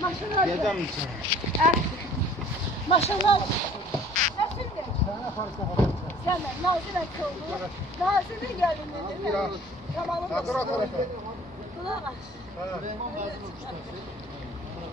Maşallah. Gedem misin? Maşallah. Nasıldı? Sen de Nazire çoğulu. Nazire geldin dedi. Kamalım dur, dur. Kulak aç.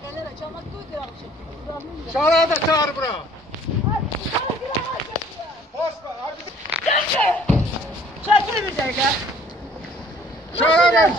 Gelene cama koy kırağı Çağır da çağır bura. Çekil. Çekil bir dakika. Çağır da.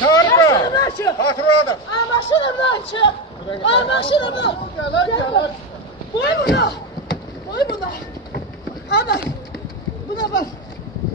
Maşallah çık. Hatırladım. Aa maşallah çık. Aa maşallah. Koy bunu. Koy bunu. Al bak. Buna bak.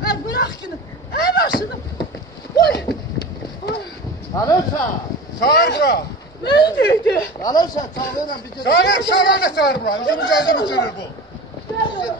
Al bırak şunu. Al başını. Koy. Alırsa, Çağır bura. Neredeydi? alırsa çağırırla bir kere. Çağır çağır da çağır bura. Bizim cazı bitirir bu.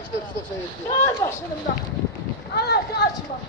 İşte üstte şey yapıyor. Çıkar başımdan. Anahtarı açma.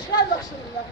Çıkar başımdan.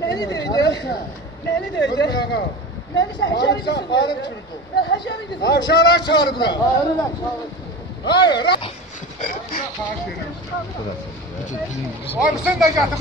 Beni dövdü. Alırsa, Beni Dur dövdü. Bura. Beni sen Bağırıp çürüdü. Ben hecemi dövdü. Aşağıdan çağır bura. çağırırla çağırır. Hayır. Abi sen de getir.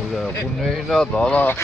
Ulan bu neyin adı hala?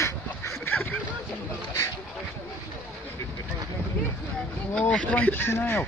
O oturan kişine yok.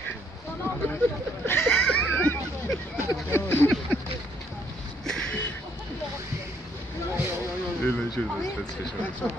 Öyle şöyle ses